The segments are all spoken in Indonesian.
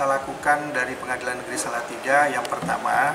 kita lakukan dari Pengadilan Negeri Salatiga yang pertama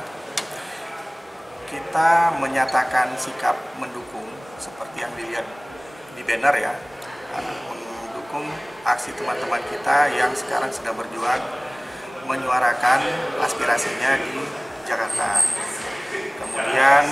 kita menyatakan sikap mendukung seperti yang dilihat di banner ya mendukung aksi teman-teman kita yang sekarang sedang berjuang menyuarakan aspirasinya di Jakarta. Kemudian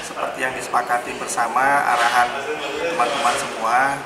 seperti yang disepakati bersama arahan teman-teman semua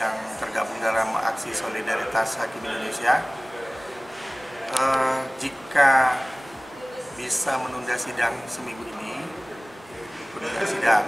yang tergabung dalam aksi solidaritas Hakim Indonesia, eh, jika bisa menunda sidang seminggu ini, penunda sidang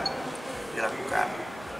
dilakukan.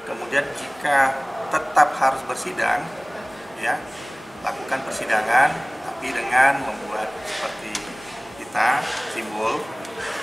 Kemudian jika tetap harus bersidang, ya lakukan persidangan, tapi dengan membuat seperti kita simbol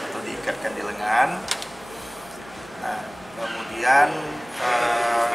atau diikatkan di lengan. Nah, kemudian eh,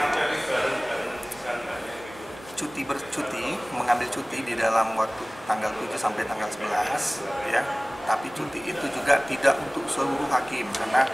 cuti bercuti, mengambil cuti di dalam waktu tanggal 7 sampai tanggal 11 ya. Tapi cuti itu juga tidak untuk seluruh hakim karena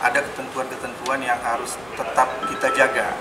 ada ketentuan-ketentuan yang harus tetap kita jaga.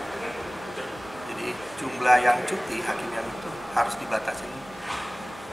Jadi jumlah yang cuti hakim yang itu harus dibatasi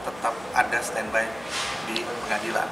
tetap ada standby di pengadilan.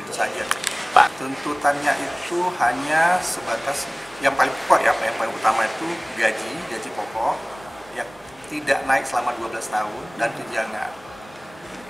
Itu saja. Pak. Tuntutannya itu hanya sebatas yang paling pokok ya, yang paling utama itu gaji, gaji pokok yang tidak naik selama 12 tahun dan tunjangan.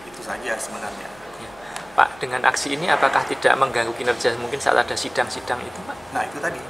Itu saja sebenarnya. Ya. Pak, dengan aksi ini apakah tidak mengganggu kinerja mungkin saat ada sidang-sidang itu, Pak? Nah, itu tadi.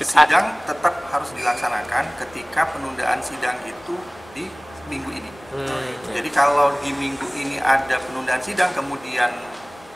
Sidang tetap harus dilaksanakan ketika penundaan sidang itu di minggu ini. Hmm, ya. Jadi kalau di minggu ini ada penundaan sidang kemudian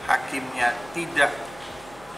hakimnya tidak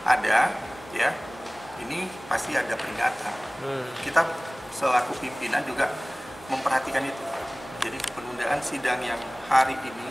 ada, ya ini pasti ada peringatan. Hmm. Kita selaku pimpinan juga memperhatikan itu. Jadi penundaan sidang yang hari ini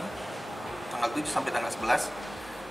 tanggal 7 sampai tanggal 11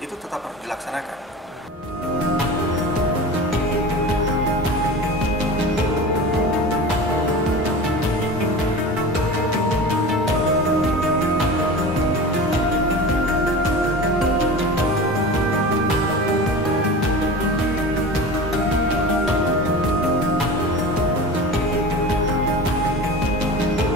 itu tetap harus dilaksanakan.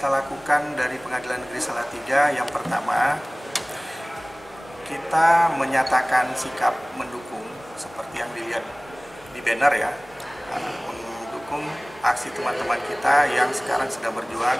Kita lakukan dari Pengadilan Negeri Salatiga yang pertama kita menyatakan sikap mendukung seperti yang dilihat di banner ya mendukung aksi teman-teman kita yang sekarang sedang berjuang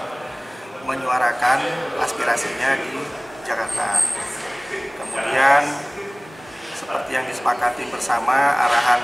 menyuarakan aspirasinya di Jakarta. Kemudian seperti yang disepakati bersama arahan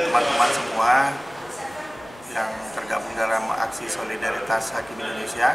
teman-teman semua yang tergabung dalam aksi solidaritas Hakim Indonesia,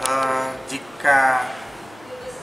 eh, jika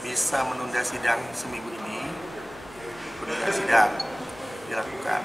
bisa menunda sidang seminggu ini, penunda sidang dilakukan.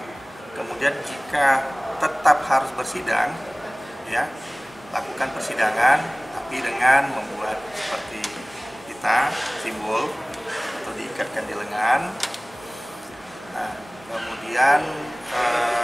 Kemudian jika tetap harus bersidang, ya lakukan persidangan, tapi dengan membuat seperti kita simbol atau diikatkan di lengan. Nah, kemudian eh,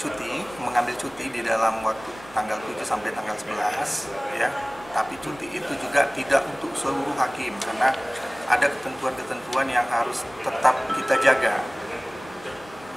cuti mengambil cuti di dalam waktu tanggal 7 sampai tanggal 11 ya. Tapi cuti itu juga tidak untuk seluruh hakim karena ada ketentuan-ketentuan yang harus tetap kita jaga.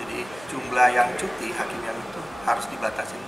Jadi jumlah yang cuti hakim yang itu harus dibatasi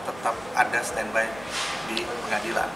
tetap ada standby di pengadilan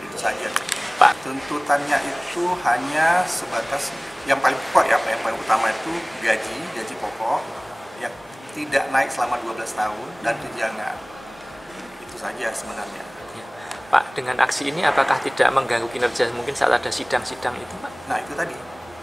itu saja Pak. tuntutannya itu hanya sebatas yang paling pokok ya yang paling utama itu gaji gaji pokok yang tidak naik selama 12 tahun dan tunjangan itu saja sebenarnya Ya. Pak, dengan aksi ini apakah tidak mengganggu kinerja mungkin saat ada sidang-sidang itu, Pak? nah itu tadi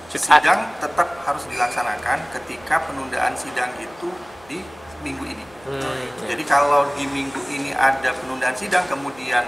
sidang tetap harus dilaksanakan ketika penundaan sidang itu di minggu ini Hmm, ya. Jadi kalau di minggu ini ada penundaan sidang, kemudian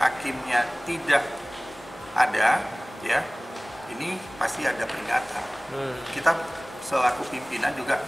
hakimnya tidak ada, ya, ini pasti ada peringatan. Hmm, Kita selaku pimpinan juga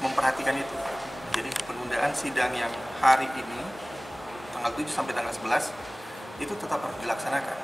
memperhatikan itu. Jadi penundaan sidang yang hari ini, tanggal 7 sampai tanggal 11, itu tetap harus dilaksanakan.